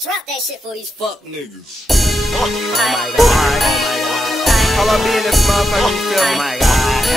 drop that shit for these fuck niggas. Oh my god. Hold up, in this motherfucker, you feel me?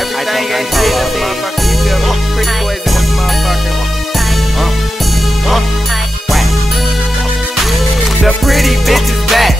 Everything ain't in this motherfucker, you feel me? Pretty boys in this motherfucker. Whack. The pretty bitch is back.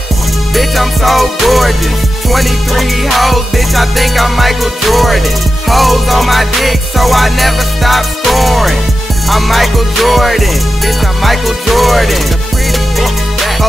Bitch, I'm so gorgeous. 23 hoes, bitch, I think I'm Michael Jordan. Hoes on my dick, so I never stop scoring. I'm Michael Jordan. Bitch, I'm Michael Jordan.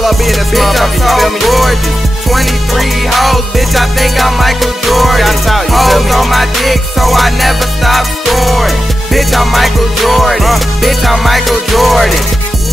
Up, in this bitch, I'm so gorgeous. 23 hoes, bitch, I think I'm Michael Jordan. Out, Hoes on my dick, so I never stop scoring. Bitch, I'm Michael Jordan. Uh. Bitch, I'm Michael Jordan.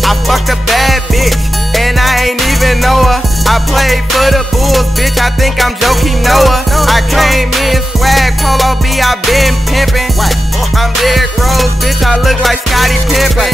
I fucked a bad bitch, and I ain't even know her. I played for the Bulls, bitch. I think I'm Joakim Noah. I came in swag, Polo B. I been pimping. Whack. I'm Derrick Rose, bitch. I look like Scottie Pippen.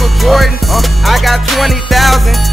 Michael Jordan. I got 20,000.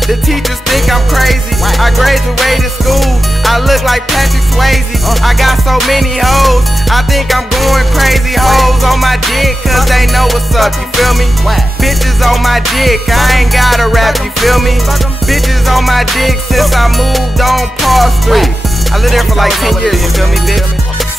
The teachers think I'm crazy. I graduated school. I look like Patrick Swayze. I got so many hoes. I think I'm going crazy. Hoes on my dick, cause they know what's up. You feel me? Bitches on my dick. I ain't gotta rap. You feel me? Bitches on my dick since I moved on Paul Street. I lived there for like 10 years. You feel me, bitch?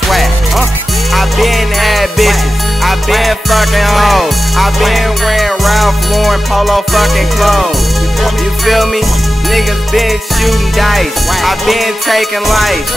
Swag. I been had bitches. I been fucking hoes. I been wearing Ralph Lauren polo fucking clothes. You feel me? Niggas been shooting dice. I been taking life.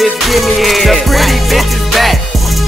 Bitch, give me head. The pretty bitch is back.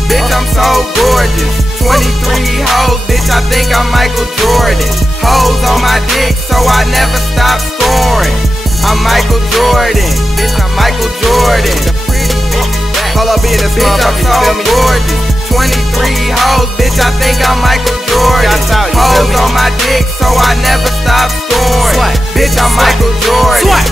Bitch, I'm so gorgeous. 23 hoes, bitch, I think I'm Michael Jordan. Hoes on my dick, so I never stop scoring. I'm Michael Jordan. Bitch, I'm Michael Jordan. The pretty bitch is back. Hold up, be in this bitch, I'm so gorgeous. 23 hoes, bitch, I think I'm Michael Jordan. Shouts out, you feel Hoes on my dick, so I never stop scoring. Swat. Bitch, I'm Swat. Michael Jordan. Swat.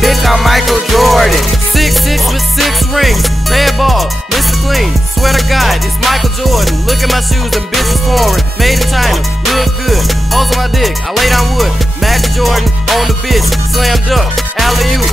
Bitch, I'm Michael Jordan. Six six with six rings, bad ball, Mr. Clean. Swear to God, it's Michael Jordan. Look at my shoes, them bitches foreign. Made in China, look good. Hoes on my dick, I lay down wood. Magic Jordan on the bitch, slam dunk. Alley oop,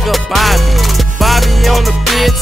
nigga Bobby. Bobby on the bitch,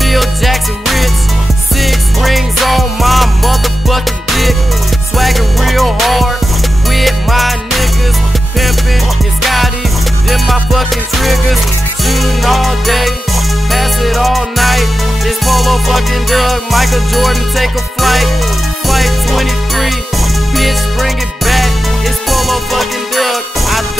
Phil Jackson rich. Six rings on my motherfucking dick. Swaggin' real hard with my niggas. Pimpin' and Scotty, them my fucking triggers. Shooting all day, pass it all night. It's Polo fucking Doug, Michael Jordan, take a flight. Flight 23,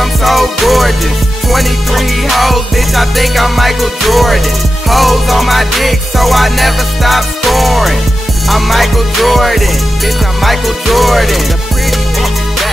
I'm so gorgeous. 23 hoes, bitch, I think I'm Michael Jordan. Hoes on my dick, so I never stop scoring. I'm Michael Jordan. Bitch, I'm Michael Jordan. The bitch.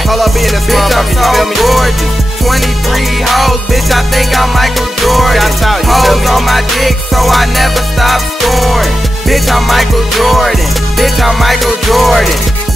Hold up, be in this bitch, I'm so gorgeous. 23 hoes, bitch, I think I'm Michael Jordan. Shouts out, you feel Hoes on my dick, so I never stop scoring. Bitch, I'm Michael Jordan. Bitch, I'm Michael Jordan.